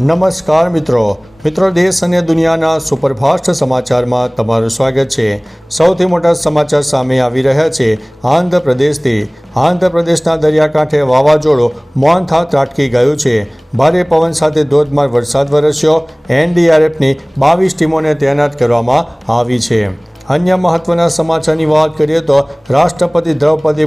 નમસ્કાર મિત્રો. મિત્રો, દેશ અને દુનિયાના સુપરફાસ્ટ સમાચારમાં તમારું સ્વાગત છે. સૌથી મોટા સમાચાર સામે આવી રહ્યા છે. આંધ્રપ્રદેશથી. આંધ્રપ્રદેશના દરિયાકાંઠે વાવાઝોડું મોહનથા ત્રાટકી ગયું છે. ભારે પવન સાથે ધોધમાર વરસાદ વરસ્યો. એનડીઆરએફની બાવીસ ટીમોને તૈનાત કરવામાં આવી છે. અન્ય મહત્વના સમાચારની વાત કરીએ તો રાષ્ટ્રપતિ દ્રૌપદી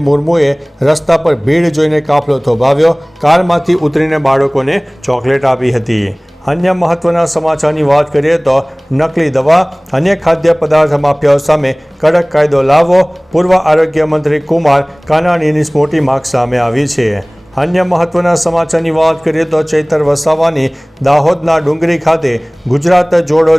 મુર્મુએ રસ્તા પર ભીડ જોઈને કાફલો થોભાવ્યો. કારમાંથી ઉતરીને બાળકોને ચોકલેટ આપી હતી. અન્ય મહત્વના સમાચારની વાત કરીએ તો નકલી દવા, અન્ય ખાદ્ય પદાર્થ માફિયાઓ સામે કડક કાયદો લાવવો, પૂર્વ આરોગ્ય મંત્રી કુમાર કાનાણીની મોટી માગ સામે આવી છે. અન્ય મહત્વના સમાચારની વાત કરીએ તો ચૈતર વસાવાની દાહોદના ડુંગરી ખાતે ગુજરાત જોડો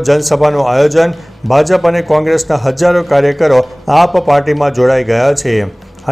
જનસભાનું આયોજન ભાજપ અને કોંગ્રેસના હજારો કાર્યકરો આપ પાર્ટીમાં જોડાઈ ગયા છે.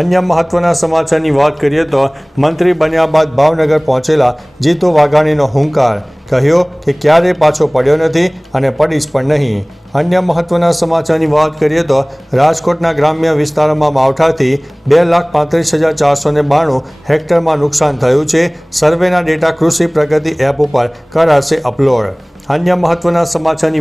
અન્ય મહત્વના સમાચારની વાત કરીએ તો મંત્રી બન્યા બાદ ભાવનગર પહોંચેલા જીતુ વાઘાણીનો હુંકાર. કહ્યો કે ક્યારેય પાછો પડ્યો નથી અને પડીશ પણ નહીં. અન્ય મહત્વના સમાચારની વાત કરીએ તો રાજકોટના ગ્રામ્ય વિસ્તારોમાં માવઠાથી બે લાખ પાંત્રીસ હજાર ચારસો ને બાણું હેક્ટરમાં નુકસાન થયું છે. સર્વેના ડેટા કૃષિ પ્રગતિ એપ ઉપર કરાશે અપલોડ. અન્ય મહત્વના સમાચારની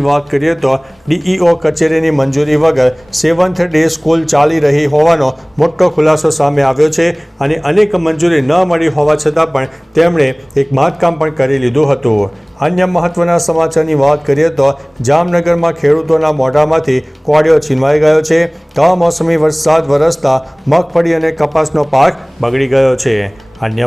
વાત કરીએ તો ડીઈઓ કચેરીની મંજૂરી વગર સેવન્થ ડે સ્કૂલ ચાલી રહી હોવાનો મોટો ખુલાસો સામે આવ્યો છે અને અનેક મંજૂરી ન મળી હોવા છતાં પણ તેમણે એક બાંધકામ પણ કરી લીધું હતું. અન્ય મહત્વના સમાચારની વાત કરીએ તો જામનગરમાં ખેડૂતોના મોઢામાંથી કોડિયો છીનવાઈ ગયો છે. કમોસમી વરસાદ વરસતા મગફળી અને કપાસનો પાક બગડી ગયો છે. અન્ય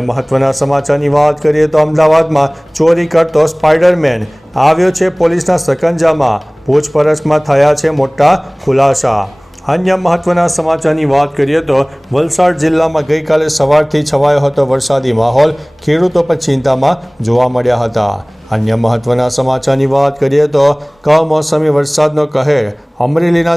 મહત્વના સમાચારની વાત કરીએ તો અમદાવાદમાં ચોરી કરતો સ્પાઈડરમેન આવ્યો છે પોલીસના સકંજામાં. પૂછપરછમાં થયા છે મોટા ખુલાસા. અન્ય મહત્વના સમાચારની વાત કરીએ તો વલસાડ જિલ્લામાં ગઈકાલે સવારથી છવાયો હતો વરસાદી માહોલ. ખેડૂતો પણ ચિંતામાં જોવા મળ્યા હતા. અન્ય મહત્વના સમાચારની વાત કરીએ તો કમોસમી વરસાદનો કહેર. અમરેલીના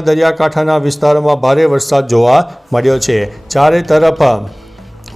દરિયાકાંઠાના વિસ્તારોમાં ભારે વરસાદ જોવા મળ્યો છે. ચારે તરફ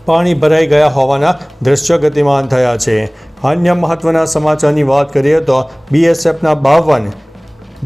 પાણી ભરાઈ ગયા હોવાના દ્રશ્યો ગતિમાન થયા છે. અન્ય મહત્વના સમાચારની વાત કરીએ તો બીએસએફના બાવન,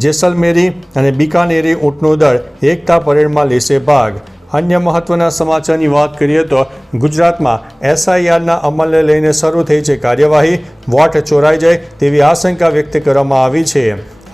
જેસલમેરી અને બિકાનેરી ઊંટનું દળ એકતા પરેડમાં લેશે ભાગ. અન્ય મહત્વના સમાચારની વાત કરીએ તો ગુજરાતમાં એસઆઈઆરના અમલને લઈને શરૂ થઈ છે કાર્યવાહી. વોટ ચોરાઈ જાય તેવી આશંકા વ્યક્ત કરવામાં આવી છે.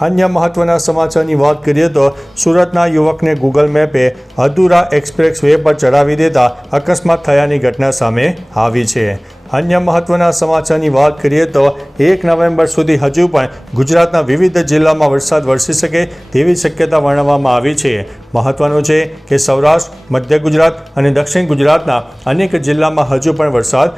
અન્ય મહત્વના સમાચારની વાત કરીએ તો સુરતના યુવકને ગૂગલ મેપે અધૂરા એક્સપ્રેસ વે પર ચડાવી દેતા અકસ્માત થયાની ઘટના સામે આવી છે. અન્ય મહત્વના સમાચારની વાત કરીએ તો એક નવેમ્બર સુધી હજુ પણ ગુજરાતના વિવિધ જિલ્લામાં વરસાદ વરસી શકે તેવી શક્યતા વર્ણવવામાં આવી છે. મહત્વનું છે કે સૌરાષ્ટ્ર, મધ્ય ગુજરાત અને દક્ષિણ ગુજરાતના અનેક જિલ્લામાં હજુ પણ વરસાદ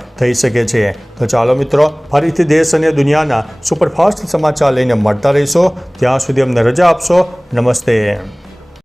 થઈ શકે છે. તો ચાલો મિત્રો, ફરીથી દેશ અને દુનિયાના સુપરફાસ્ટ સમાચાર લઈને મળતા રહીશો. ત્યાં સુધી અમને રજા આપશો. નમસ્તે.